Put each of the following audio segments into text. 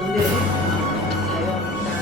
오늘 자유한국당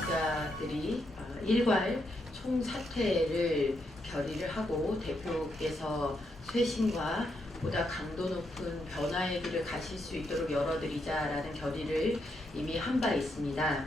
당직자들이 어, 일괄 총사퇴를 결의를 하고 대표께서 쇄신과 보다 강도 높은 변화의 길을 가실 수 있도록 열어드리자라는 결의를 이미 한 바 있습니다.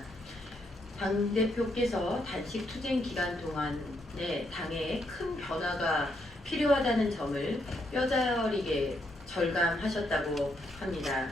당 대표께서 단식 투쟁 기간 동안에 당에 큰 변화가 필요하다는 점을 뼈저리게 절감하셨다고 합니다.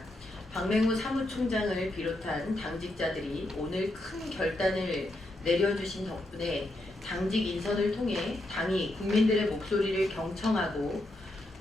박맹우 사무총장을 비롯한 당직자들이 오늘 큰 결단을 내려주신 덕분에 당직 인선을 통해 당이 국민들의 목소리를 경청하고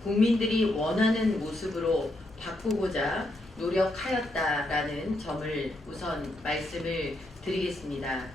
국민들이 원하는 모습으로 바꾸고자 노력하였다라는 점을 우선 말씀을 드리겠습니다.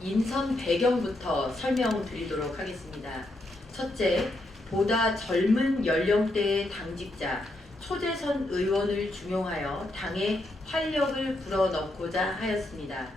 인선 배경부터 설명드리도록 하겠습니다. 첫째, 보다 젊은 연령대의 당직자, 초재선 의원을 중용하여 당에 활력을 불어넣고자 하였습니다.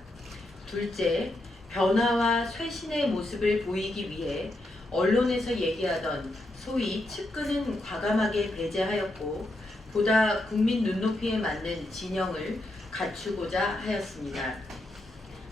둘째, 변화와 쇄신의 모습을 보이기 위해 언론에서 얘기하던 소위 측근은 과감하게 배제하였고 보다 국민 눈높이에 맞는 진영을 갖추고자 하였습니다.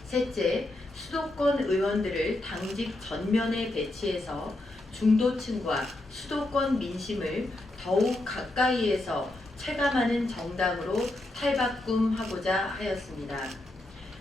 셋째, 수도권 의원들을 당직 전면에 배치해서 중도층과 수도권 민심을 더욱 가까이에서 체감하는 정당으로 탈바꿈하고자 하였습니다.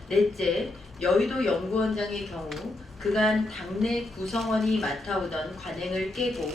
넷째, 여의도 연구원장의 경우 그간 당내 구성원이 맡아오던 관행을 깨고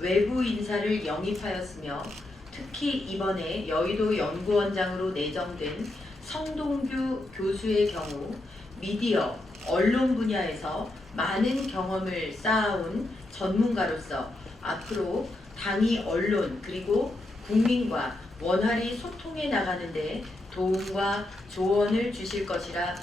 외부 인사를 영입하였으며 특히 이번에 여의도 연구원장으로 내정된 성동규 교수의 경우 미디어, 언론 분야에서 많은 경험을 쌓아온 전문가로서 앞으로 당이 언론 그리고 국민과 원활히 소통해 나가는데 도움과 조언을 주실 것이라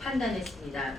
판단했습니다.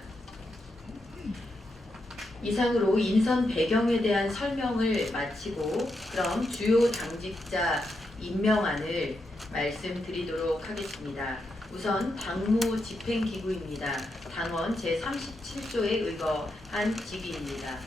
이상으로 인선 배경에 대한 설명을 마치고 그럼 주요 당직자 임명안을 말씀드리도록 하겠습니다. 우선 당무 집행기구입니다. 당원 제37조에 의거한 직위입니다.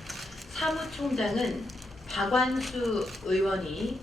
사무총장은 박완수 의원이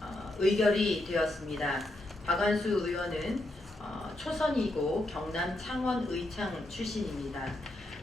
어, 의결이 되었습니다. 박완수 의원은 어, 초선이고 경남 창원 의창 출신입니다.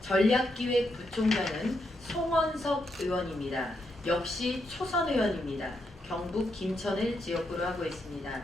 전략기획부총장은 송원석 의원입니다. 역시 초선 의원입니다. 경북 김천을 지역구로 하고 있습니다.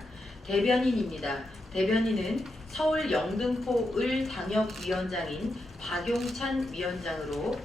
대변인입니다. 대변인은 서울 영등포 을 당협위원장인 박용찬 위원장으로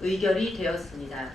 의결이 되었습니다.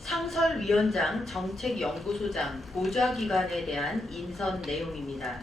상설위원장, 정책연구소장, 보좌기관에 대한 인선 내용입니다.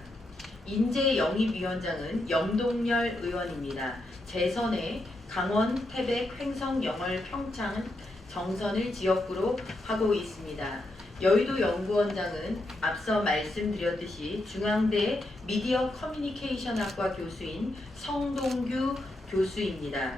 인재영입위원장은 염동열 의원입니다. 재선에 강원, 태백, 횡성, 영월, 평창, 정선을 지역구로 하고 있습니다. 여의도 연구원장은 앞서 말씀드렸듯이 중앙대 미디어 커뮤니케이션학과 교수인 성동규 교수입니다.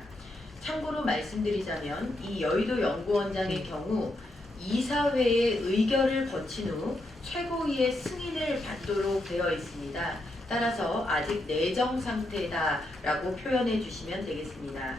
참고로 말씀드리자면 이 여의도 연구원장의 경우 이사회의 의결을 거친 후 최고위의 승인을 받도록 되어 있습니다. 따라서 아직 내정 상태다라고 표현해 주시면 되겠습니다.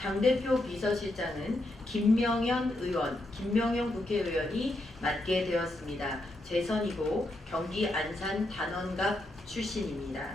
당대표 비서실장은 김명현 의원, 김명현 국회의원이 맡게 되었습니다. 재선이고 경기 안산 단원갑 출신입니다.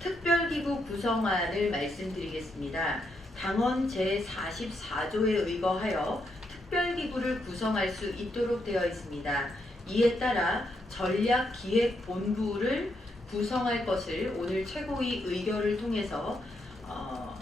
특별기구 구성안을 말씀드리겠습니다. 당원 제44조에 의거하여 특별기구를 구성할 수 있도록 되어 있습니다. 이에 따라 전략기획본부를 구성할 것을 오늘 최고위 의결을 통해서 어,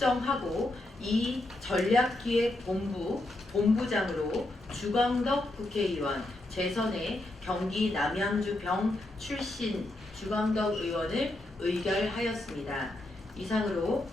확정하고 이 전략기획본부 본부장으로 주광덕 국회의원 재선에 경기 남양주 병 출신 주광덕 의원을 의결하였습니다. 이상으로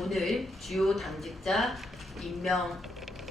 오늘 주요 당직자 임명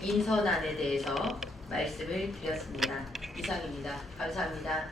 인선안에 대해서 말씀을 드렸습니다. 이상입니다. 감사합니다.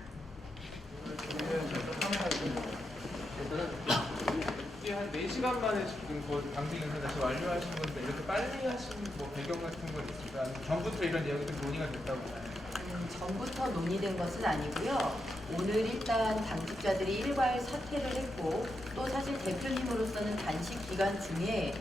한 4시간 만에 지금 그 방송 인사 다시 완료하신 건데 이렇게 빨리 하신 뭐 배경 같은 건 있을까? 전부터 이런 이야기들이 논의가 됐다고 음, 전부터 논의된 것은 아니고요. 오늘 일단 당직자들이 일괄 사퇴를 했고 또 사실 대표님으로서는 단식 기간 중에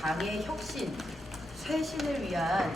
당의 혁신, 쇄신을 위한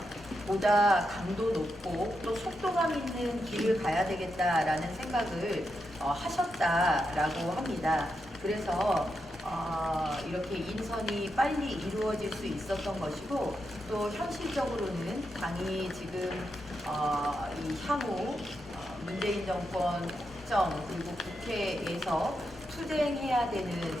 보다 강도 높고 또 속도감 있는 길을 가야 되겠다라는 생각을 어, 하셨다라고 합니다. 그래서 어, 이렇게 인선이 빨리 이루어질 수 있었던 것이고 또 현실적으로는 당이 지금 어, 이 향후 어, 문재인 정권 국정 그리고 국회에서 투쟁해야 되는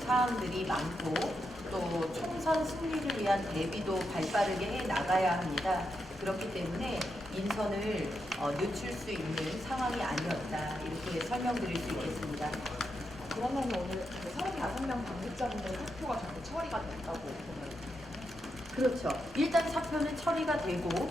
사항들이 많고 또 총선 승리를 위한 대비도 발빠르게 해 나가야 합니다. 그렇기 때문에 인선을 어, 늦출 수 있는 상황이 아니었다 이렇게 설명드릴 수 있겠습니다. 그러면 오늘 그 35명 당직자분들 사표가 전부 처리가 됐다고 보면 그렇죠. 일단 사표는 처리가 되고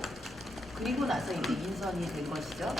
그리고 나서 이제 인선이 된 것이죠.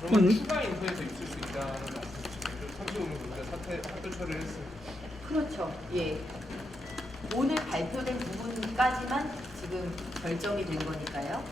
그러면 음. 추가 인터에서 있을 수 있다는 말씀이시죠? 35명 분들 사퇴 학교 처리를 했습니다. 그렇죠. 예. 오늘 발표된 부분까지만 지금 결정이 된 거니까요.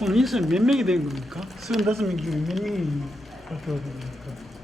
오늘 인선 몇 명이 된 겁니까? 35명 중에 몇 명이 발표가 된 겁니까?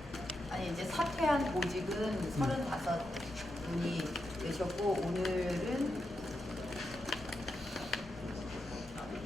이제 사퇴한 보직은 35분이 되셨고 오늘은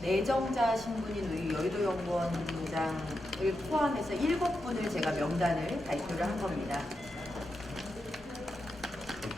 내정자 신분인 우리 여의도 연구원장을 포함해서 7분을 제가 명단을 발표를 한 겁니다.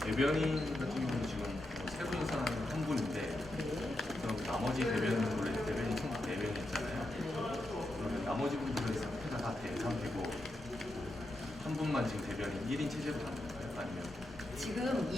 대변인 같은 경우는 지금 뭐 세부 인사는 한 분인데 네. 그럼 나머지 대변인 원래 대변인 총 4명이 있잖아요. 그러면 나머지 분들은 사태가 다 된 상태고 한 분만 지금 대변인 1인 체제로 가는 건가요? 아니면 지금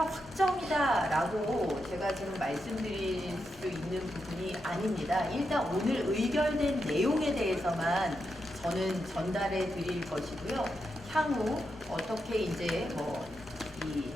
이 체제가 확정이다라고 제가 지금 말씀드릴 수 있는 부분이 아닙니다. 일단 오늘 의결된 내용에 대해서만 저는 전달해 드릴 것이고요. 향후 어떻게 이제 뭐이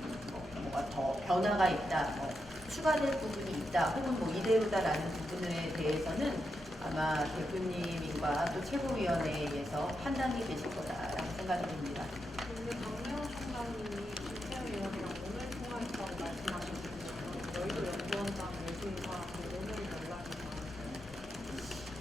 뭐가 더 변화가 있다, 뭐 추가될 부분이 있다, 혹은 뭐 이대로다라는 부분에 대해서는 아마 대표님과 또 최고위원회에서 판단이 되실 거다라고 생각이 듭니다. 근데 박명호 총장님이 김태현 의원이랑 오늘 통화했다고 말씀하셨는데 여의도 연구원장 외부인사랑 오늘 연락이.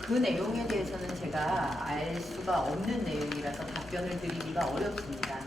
그 내용에 대해서는 제가 알 수가 없는 내용이라서 답변을 드리기가 어렵습니다.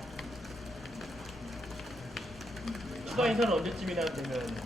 추가 인사는 언제쯤이나 되면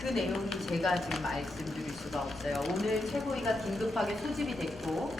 그 내용이 제가 지금 말씀드릴 수가 없어요. 오늘 최고위가 긴급하게 소집이 됐고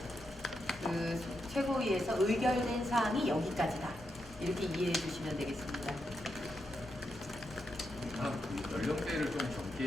그 최고위에서 의결된 사항이 여기까지다. 이렇게 이해해 주시면 되겠습니다. 다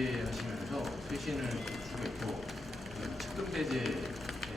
좀 젊게 하시면서 쇄신을 주겠고 그 측근 배제의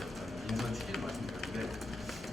어떤 인선 추진을 말씀드렸는데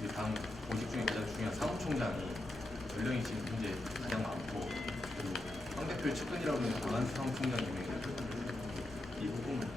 우리 당 보직 중에 가장 중요한 사무총장이 연령이 지금 현재 가장 많고 그리고 황 대표의 측근이라고 하는 강한 사무총장님에게 이 부분을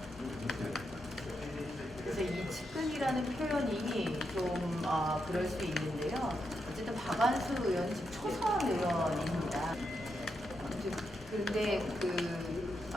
그래서 이 측근이라는 표현이 좀 어, 그럴 수 있는데요. 어쨌든 박안수 의원 지금 초선 의원입니다. 그런데 그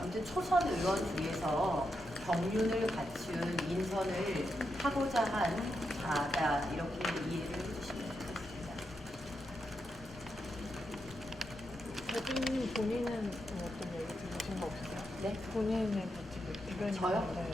아무튼 초선 의원 중에서 경륜을 갖춘 인선을 하고자 한 자다 이렇게 이해를 해주시면 좋겠습니다. 대표님 본인은 좀 어떤 얘기 들으신 거 없으세요? 네? 본인의 보직을 대변인 저요? 네.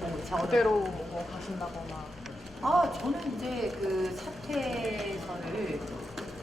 뭐 저는- 그대로 뭐 가신다거나 아, 저는 이제 그 사퇴선을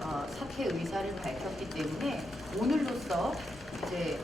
어, 사퇴 의사를 밝혔기 때문에 오늘로써 이제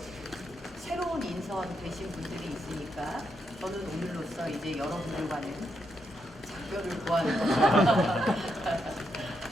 새로운 인선 되신 분들이 있으니까 저는 오늘로써 이제 여러분들과는 작별을 구하는.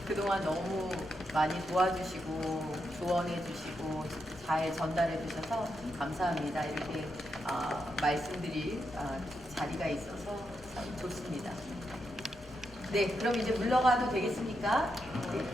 그동안 너무 많이 도와주시고 조언해 주시고 잘 전달해 주셔서 감사합니다. 이렇게 아, 말씀드릴 아, 자리가 있어서 참 좋습니다. 네, 그럼 이제 물러가도 되겠습니까? 네.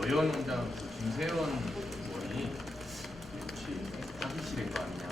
여의원장 그 김세현 의원이 혹시 사기실인 거 아니냐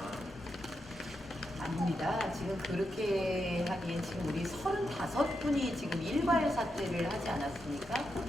아닙니다. 지금 그렇게 하기엔 지금 우리 35분이 지금 일괄 사퇴를 하지 않았습니까? 어,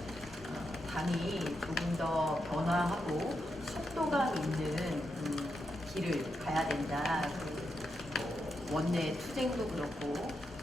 당이 조금 더 변화하고 속도감 있는 음, 길을 가야 된다. 그, 어, 원내 투쟁도 그렇고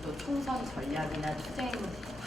또 총선 전략이나 투쟁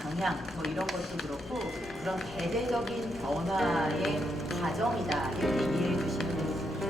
방향 뭐 이런 것도 그렇고 그런 대대적인 변화의 과정이다. 이렇게 이해해 주시면 되겠습니다.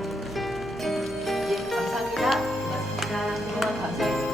예, 감사합니다. 고맙습니다. 그동안 감사했습니다.